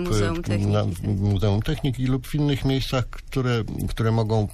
Muzeum Techniki. na Muzeum Techniki lub w innych miejscach, które, które mogą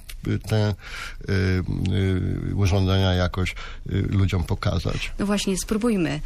te y, y, urządzenia jakoś y, ludziom pokazać. No właśnie, spróbujmy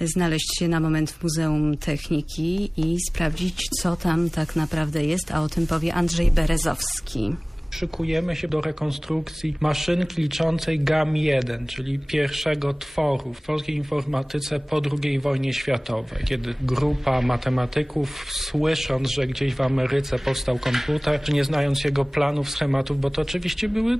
znaleźć się na moment w Muzeum Techniki i sprawdzić, co tam tak naprawdę jest, a o tym powie Andrzej Berezowski. Szykujemy się do rekonstrukcji maszynki liczącej GAM-1, czyli pierwszego tworu w polskiej informatyce po II wojnie światowej, kiedy grupa matematyków, słysząc, że gdzieś w Ameryce powstał komputer, nie znając jego planów, schematów, bo to oczywiście były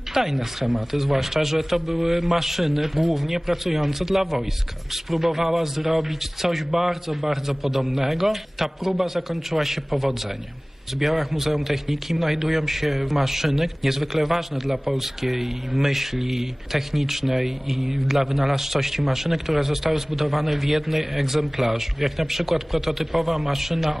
tajne schematy, zwłaszcza, że to były maszyny głównie pracujące dla wojska. Spróbowała zrobić coś bardzo, bardzo podobnego. Ta próba zakończyła się powodzeniem. W zbiorach Muzeum Techniki znajdują się maszyny niezwykle ważne dla polskiej myśli technicznej i dla wynalazczości maszyny, które zostały zbudowane w jednej egzemplarzu. Jak na przykład prototypowa maszyna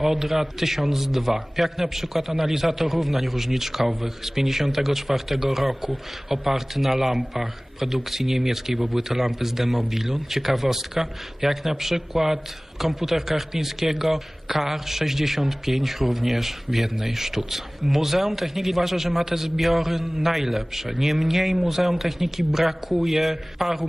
Odra 1002, jak na przykład analizator równań różniczkowych z 1954 roku oparty na lampach produkcji niemieckiej, bo były to lampy z demobilu. Ciekawostka, jak na przykład komputer Karpińskiego KAR-65 również w jednej sztuce. Muzeum Techniki uważa, że ma te zbiory najlepsze. Niemniej Muzeum Techniki brakuje paru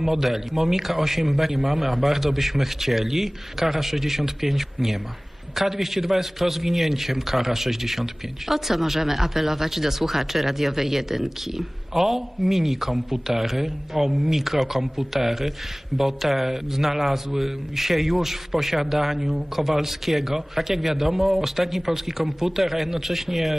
modeli. Momika 8B nie mamy, a bardzo byśmy chcieli. Kara 65 nie ma. K202 jest rozwinięciem Kara 65. O co możemy apelować do słuchaczy radiowej jedynki? O minikomputery, o mikrokomputery, bo te znalazły się już w posiadaniu Kowalskiego. Tak jak wiadomo, ostatni polski komputer, a jednocześnie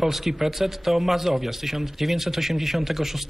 polski PC to Mazowia z 1986.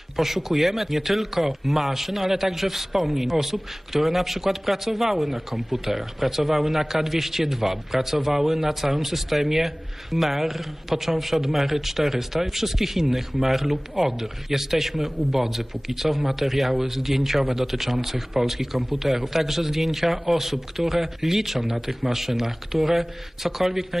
Poszukujemy nie tylko maszyn, ale także wspomnień osób, które na przykład pracowały na komputerach, pracowały na K202, pracowały na całym systemie MER, począwszy od MERy 400 i wszystkich innych MER lub ODR. Jesteśmy ubodzy póki co w materiały zdjęciowe dotyczących polskich komputerów. Także zdjęcia osób, które liczą na tych maszynach, które cokolwiek na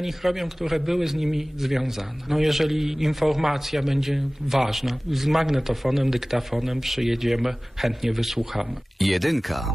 nich robią, które były z nimi związane. No jeżeli informacja będzie ważna, z magnetofonem, dyktafonem przyjedziemy, chętnie wysłuchamy. Jedynka.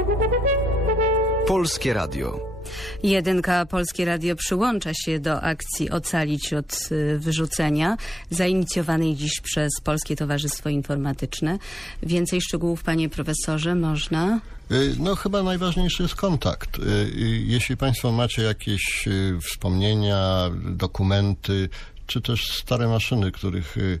Polskie Radio. Jedynka Polskie Radio przyłącza się do akcji Ocalić od y, wyrzucenia, zainicjowanej dziś przez Polskie Towarzystwo Informatyczne. Więcej szczegółów, panie profesorze, można? Y, No chyba najważniejszy jest kontakt. Y, Jeśli Państwo macie jakieś wspomnienia, dokumenty, czy też stare maszyny, których, y,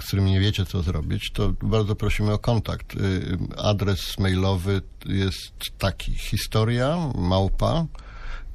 z którymi nie wiecie, co zrobić, to bardzo prosimy o kontakt. Y, Adres mailowy jest taki. Historia małpa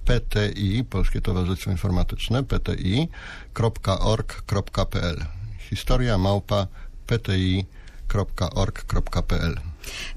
PTI, Polskie Towarzystwo Informatyczne, pti.org.pl Historia małpa pti.org.pl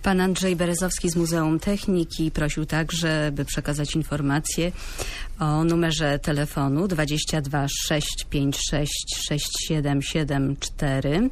Pan Andrzej Berezowski z Muzeum Techniki prosił także, by przekazać informację o numerze telefonu 22 656 6774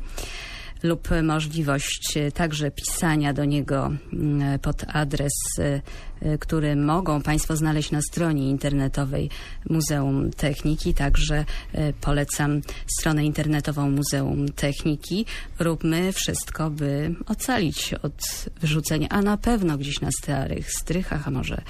lub możliwość e, także pisania do niego mm, pod adres, e, e, który mogą Państwo znaleźć na stronie internetowej Muzeum Techniki. Także e, polecam stronę internetową Muzeum Techniki. Róbmy wszystko, by ocalić od wyrzucenia, a na pewno gdzieś na starych strychach, a może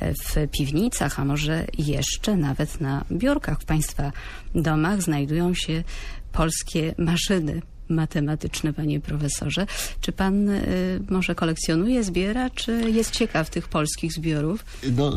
e, w piwnicach, a może jeszcze nawet na biurkach w Państwa domach znajdują się polskie maszyny matematyczne, panie profesorze. Czy pan y, może kolekcjonuje, zbiera, czy jest ciekaw tych polskich zbiorów? No,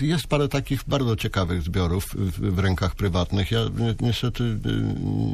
jest parę takich bardzo ciekawych zbiorów w, w rękach prywatnych. Ja ni- niestety y,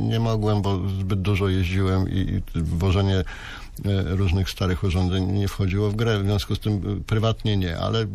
nie mogłem, bo zbyt dużo jeździłem i, i wożenie e, różnych starych urządzeń nie wchodziło w grę, w związku z tym y, prywatnie nie, ale y,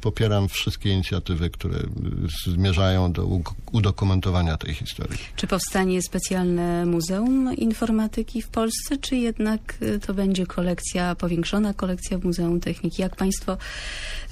popieram wszystkie inicjatywy, które y, zmierzają do udokumentowania tej historii. Czy powstanie specjalne Muzeum Informatyki w Polsce, czy jednak y, to będzie kolekcja, powiększona kolekcja w Muzeum Techniki? Jak państwo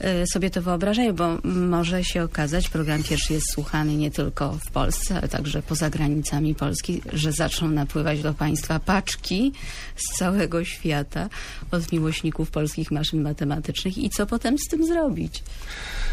y, sobie to wyobrażają? Bo może się okazać, program pierwszy jest słuchany nie tylko w Polsce, ale także poza granicami Polski, że zaczną napływać do państwa paczki z całego świata od miłośników polskich maszyn matematycznych i co potem z tym zrobić?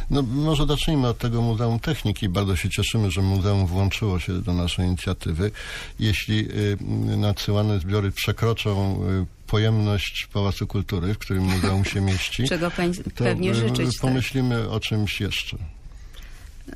No, może zacznijmy od tego Muzeum Techniki. Bardzo się cieszymy, że muzeum włączyło się do naszej inicjatywy. Jeśli y, nadsyłane zbiory przekroczą y, pojemność Pałacu Kultury, w którym muzeum się mieści, Czego pewnie y, życzyć. Tak? pomyślimy o czymś jeszcze.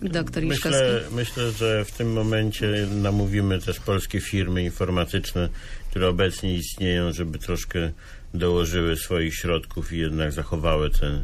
Doktor. Myślę, myślę, że w tym momencie namówimy też polskie firmy informatyczne, które obecnie istnieją, żeby troszkę dołożyły swoich środków i jednak zachowały te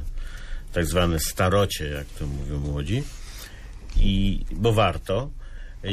tak zwane starocie, jak to mówią młodzi. I, bo warto.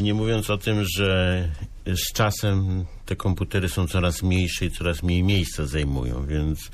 Nie mówiąc o tym, że z czasem te komputery są coraz mniejsze i coraz mniej miejsca zajmują, więc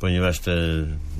ponieważ te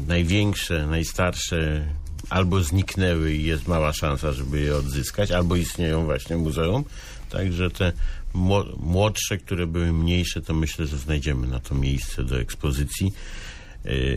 największe, najstarsze albo zniknęły i jest mała szansa, żeby je odzyskać, albo istnieją właśnie muzeum. Także te mło- młodsze, które były mniejsze, to myślę, że znajdziemy na to miejsce do ekspozycji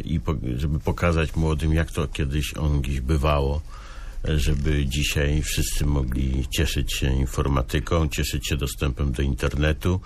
i po, żeby pokazać młodym, jak to kiedyś ongiś bywało, żeby dzisiaj wszyscy mogli cieszyć się informatyką, cieszyć się dostępem do internetu,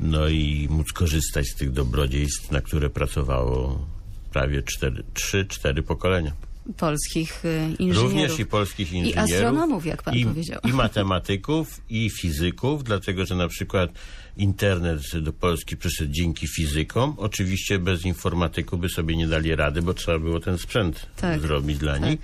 no i móc korzystać z tych dobrodziejstw, na które pracowało prawie 3-4 pokolenia. Polskich y, inżynierów. Również i polskich inżynierów. astronomów, jak pan i, powiedział. I matematyków, i fizyków, dlatego że na przykład internet do Polski przyszedł dzięki fizykom. Oczywiście bez informatyków by sobie nie dali rady, bo trzeba było ten sprzęt Tak, zrobić dla tak. nich.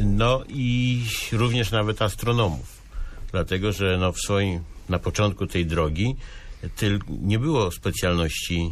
No i również nawet astronomów. Dlatego, że no w swoim, na początku tej drogi tyl, nie było specjalności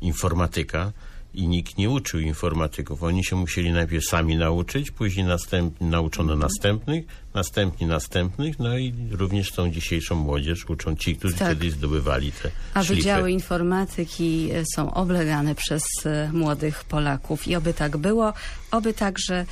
informatyka i nikt nie uczył informatyków. Oni się musieli najpierw sami nauczyć, później następ, nauczono następnych, następni następnych, no i również tą dzisiejszą młodzież uczą ci, którzy Tak. kiedyś zdobywali te A szlify. wydziały informatyki e, są oblegane przez e, młodych Polaków i oby tak było, oby także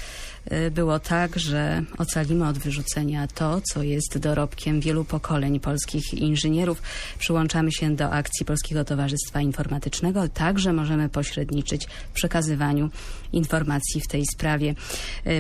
e, było tak, że ocalimy od wyrzucenia to, co jest dorobkiem wielu pokoleń polskich inżynierów. Przyłączamy się do akcji Polskiego Towarzystwa Informatycznego. Także możemy pośredniczyć w przekazywaniu informacji w tej sprawie.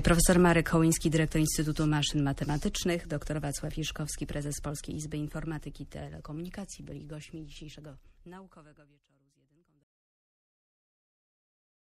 Profesor Marek Hołyński, dyrektor Instytutu Maszyn Matematycznych, dr Wacław Iszkowski, prezes Polskiej Izby Informatyki i Telekomunikacji byli gośćmi dzisiejszego naukowego wieczoru.